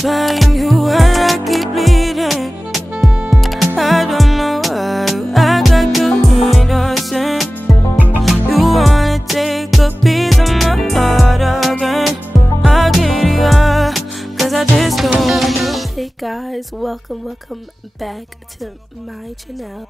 trying you hard, I keep bleeding. I don't know why you act like you innocent. You wanna take a piece of my heart again. I get it, cause I just don't know. Hey guys, welcome, welcome back to my channel.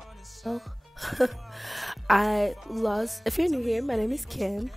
I lost, if you're new here, my name is Kim,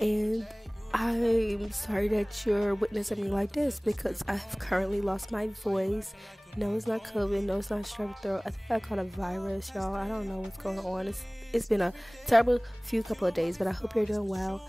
and I'm sorry that you're witnessing me like this because I've currently lost my voice. No, it's not COVID. No, it's not strep throat. I think I caught a virus, y'all. I don't know what's going on. It's it's been a terrible few couple of days, but I hope you're doing well.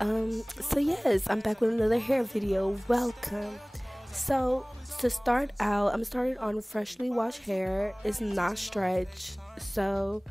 Um, so yes, I'm back with another hair video. Welcome. So to start out, I'm starting on freshly washed hair. It's not stretched, so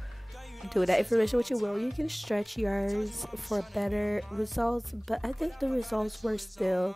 do that information what you will. You can stretch yours for better results, but I think the results were still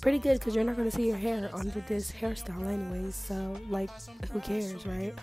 pretty good because you're not going to see your hair under this hairstyle anyways. So like, who cares, right?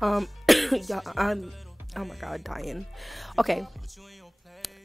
Um, y'all, I'm oh my god, dying. Okay,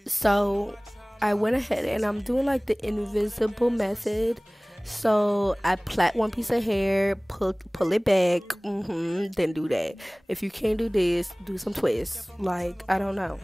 so I went ahead and I'm doing like the invisible method. So I plait one piece of hair, pull pull it back, mm-hmm, then do that. If you can't do this, do some twists. Like I don't know,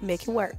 make it work.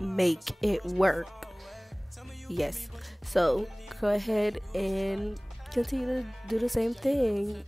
Make it work. Yes. So go ahead and continue to do the same thing.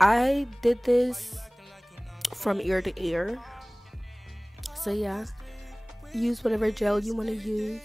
I did this from ear to ear. So yeah, use whatever gel you want to use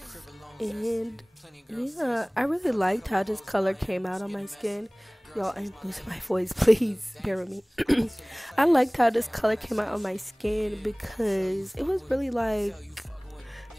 and yeah, I really liked how this color came out on my skin. Y'all, I'm losing my voice. Please bear with me. I liked how this color came out on my skin because it was really like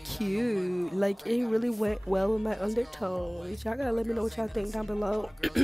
cute. Like it really went well with my undertones. Y'all gotta let me know what y'all think down below.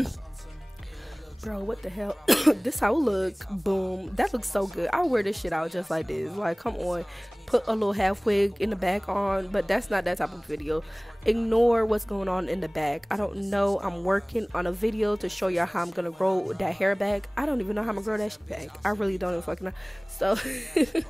Bro, what the hell? this how look. Boom. That looks so good. I'll wear this shit out just like this. Like, come on. Put a little half wig in the back on, but that's not that type of video. Ignore what's going on in the back. I don't know. I'm working on a video to show y'all how I'm gonna grow that hair back. I don't even know how I'm gonna grow that shit back. I really don't even fucking know. So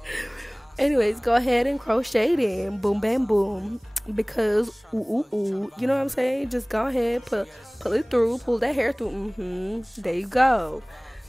anyways, go ahead and crochet it in. Boom bam boom because ooh, ooh, ooh, you know what I'm saying? Just go ahead, put pull it through, pull that hair through. Mm-hmm. There you go.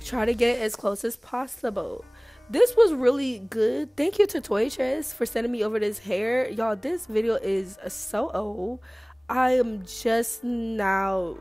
Try to get it as close as possible. This was really good. Thank you to Toyotress for sending me over this hair. Y'all, this video is so old. I am just now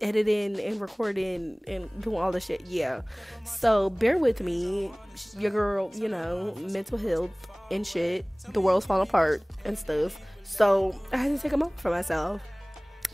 editing and recording and doing all the shit. Yeah. So bear with me. Your girl, you know, mental health and shit. The world's falling apart and stuff. So I had to take a moment for myself.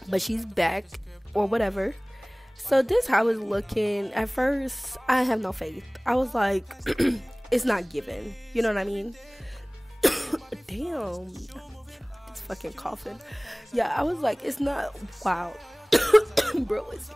But she's back or whatever. So this how it's looking. At first, I have no faith. I was like, it's not given. You know what I mean? Damn. It's fucking coughing. Yeah, I was like, it's not wow. bro, it's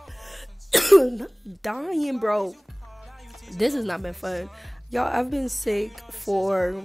dying, bro. This has not been fun. Y'all, I've been sick for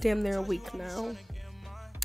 damn near a week now.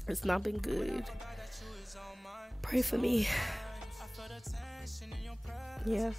It's not been good. Pray for me. Yeah.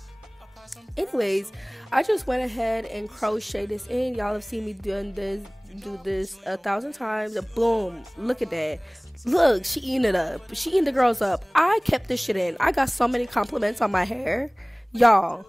Anyways, I just went ahead and crocheted this in. Y'all have seen me doing this, do this a thousand times. Boom! Look at that. Look, she eating it up. She eating the girls up. I kept this shit in. I got so many compliments on my hair. Y'all,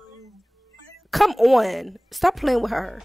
come on. Stop playing with her.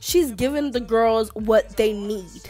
She's giving the girls what they need.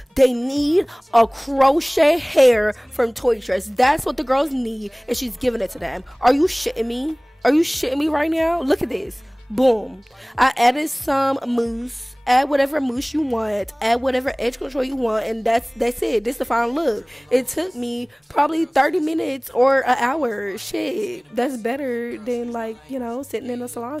They need a crochet hair from Toyotress. That's what the girls need, and she's giving it to them. Are you shitting me? Are you shitting me right now? Look at this. Boom. I added some mousse add whatever mousse you want, add whatever edge control you want, and that's that's it. This is the final look. It took me probably 30 minutes or an hour. Shit, that's better than like you know sitting in a salon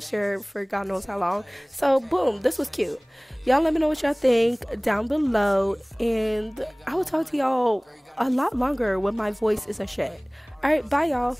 chair for God knows how long. So boom, this was cute. Y'all let me know what y'all think down below, and I will talk to y'all a lot longer when my voice is a shit. All right, bye y'all,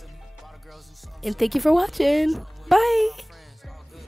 and thank you for watching. Bye.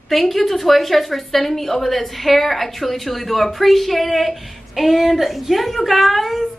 Thank you to Toyotress for sending me over this hair. I truly, truly do appreciate it. And yeah, you guys,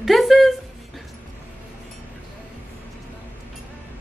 this is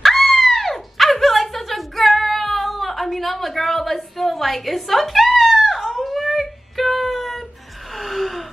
ah! I feel like such a girl. I mean, I'm a girl, but still, like, it's so cute. Oh my god.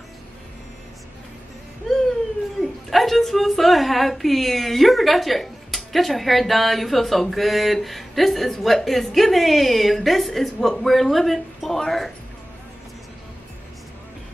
I just feel so happy. You forgot your get your hair done you feel so good this is what is given this is what we're living for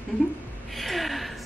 mm-hmm.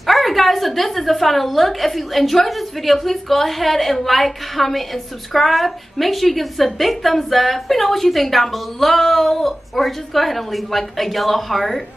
Alright guys, so this is the final look. If you enjoyed this video, please go ahead and like, comment, and subscribe. Make sure you give us a big thumbs up. Let me know what you think down below. Or just go ahead and leave like a yellow heart.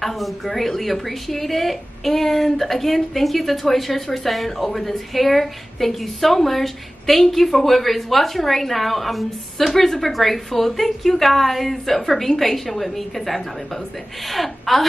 I would greatly appreciate it. And again, thank you to Toyotress for sending over this hair. Thank you so much. Thank you for whoever is watching right now. I'm super, super grateful. Thank you guys for being patient with me because I've not been posting. Uh,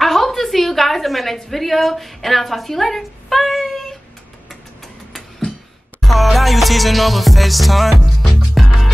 I hope to see you guys in my next video and I'll talk to you later. Bye! Now you teasing over FaceTime.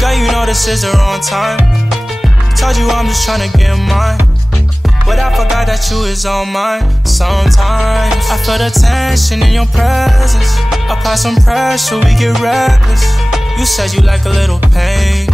Girl, you know this is the wrong time. You I'm just trying to get mine. But I forgot that you is on mine. Sometimes I feel the tension in your presence. Apply some pressure, we get reckless. You said you like a little pain.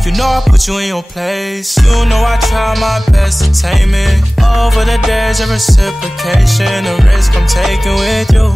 You know I put you in your place. You know I try my best to tame it. Over the days of reciprocation, the risk I'm taking with you.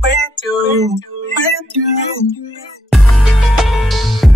With you, with you.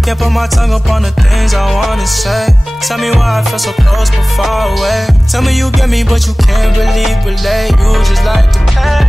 Can't put my tongue up on the things I wanna say. Tell me why I feel so close but far away. Tell me you get me, but you can't really relate. You just like to play.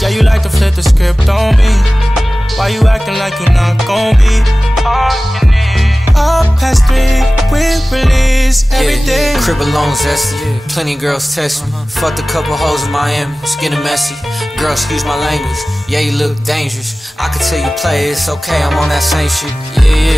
Yeah, you like to flip the script on me. Why you acting like you're not gon' be all you need? Up past three, we release everything. Yeah, crib alone zesty. Yeah. Plenty girls text me. Fucked a couple hoes in Miami, skin messy. Girl, excuse my language. Yeah, you look dangerous. I can tell you play, it's okay, I'm on that same shit. Yeah, yeah.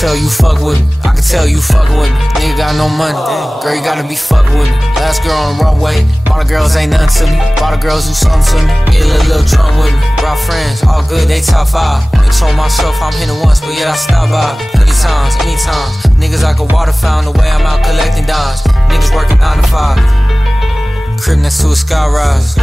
Tell you fuck with me. I can tell you fuck with me. Nigga got no money. Girl, you gotta be fuck with me. Last girl on the runway. All the girls ain't nothing to me. All the girls do something to me. Get a little, little drunk with me. Brought friends, all good, they top five. I told myself I'm hitting once, but yet I stop by. Plenty times, anytime. Niggas like a water fountain, the way I'm out collecting dimes. Niggas working 9 to 5. Crib next to a sky rise.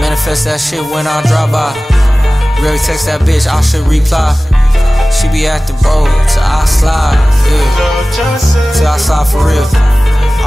Manifest that shit when I drop by. Really text that bitch, I should reply. She be at the boat till I slide, yeah. Till I slide for real.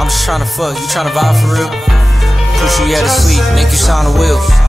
I'm just tryna fuck, you tryna vibe for real? Push you out of sleep, make you sound a wheel.